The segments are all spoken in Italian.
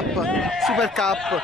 Super Cup.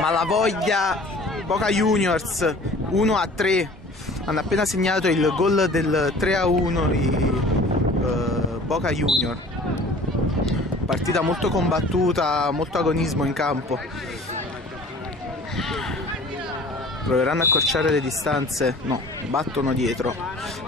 Malavoglia Boca Juniors 1 a 3 hanno appena segnato il gol del 3 a 1 i uh, Boca Junior. Partita molto combattuta molto agonismo in campo. Proveranno a accorciare le distanze? No, battono dietro.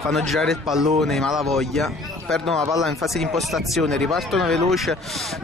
Fanno girare il pallone Malavoglia perdono la palla in fase di impostazione ripartono veloce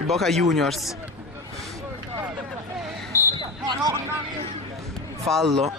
Boca Juniors. Fallo.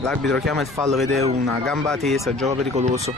L'arbitro chiama il fallo vede una gamba tesa gioco pericoloso.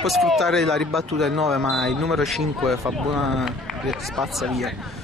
Può sfruttare la ribattuta del 9 ma il numero 5 fa buona spazza via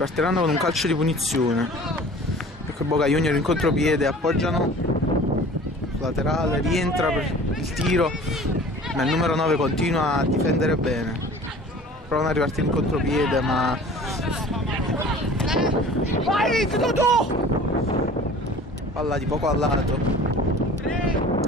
partiranno con un calcio di punizione. Ecco Boca Junior in contropiede appoggiano. Laterale rientra per il tiro ma il numero 9 continua a difendere bene. Provano a ripartire in contropiede ma vai palla di poco a lato.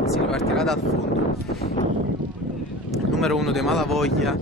Si ripartirà dal fondo. Il numero 1 dei Malavoglia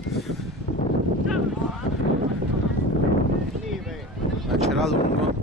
lancerà lungo.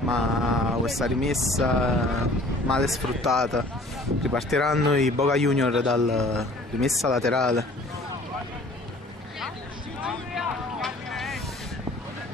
Ma questa rimessa male sfruttata. Ripartiranno i Boca Junior dal rimessa laterale.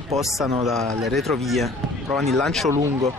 Postano dalle retrovie. Provano il lancio lungo.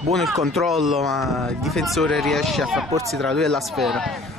Buono il controllo ma il difensore riesce a frapporsi tra lui e la sfera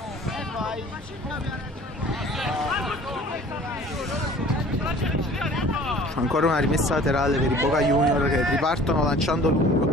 ancora una rimessa laterale per i Boca Junior che ripartono lanciando lungo.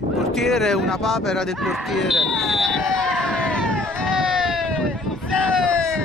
Portiere una papera del portiere.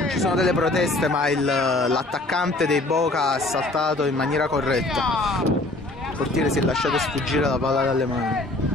Ci sono delle proteste ma l'attaccante dei Boca ha saltato in maniera corretta. Il portiere si è lasciato sfuggire la palla dalle mani.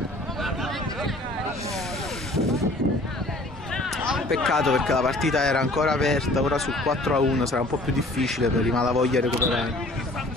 Peccato perché la partita era ancora aperta ora sul 4 a 1 sarà un po' più difficile per i Malavoglia recuperare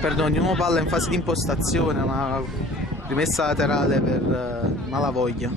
Perdono, di nuovo palla in fase di impostazione, ma rimessa laterale per uh, Malavoglia.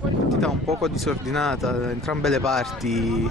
Partita un poco disordinata da entrambe le parti.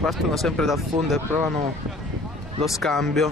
Partono sempre dal fondo e provano lo scambio.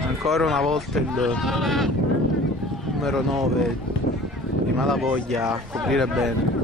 Ancora una volta il numero 9 di Malavoglia a coprire bene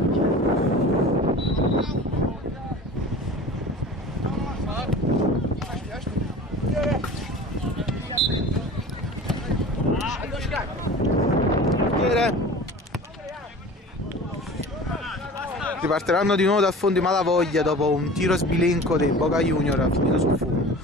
Riparteranno di nuovo dal fondo di Malavoglia dopo un tiro sbilenco dei Boca Junior finito sul fondo.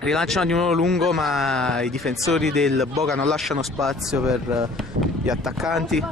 Rilanciano di nuovo lungo ma i difensori del Boca non lasciano spazio per gli attaccanti.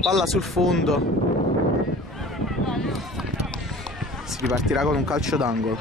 Palla sul fondo. Si ripartirà con un calcio d'angolo.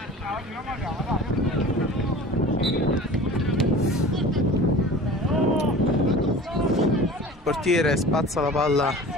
Il portiere spazza la palla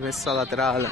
rimessa laterale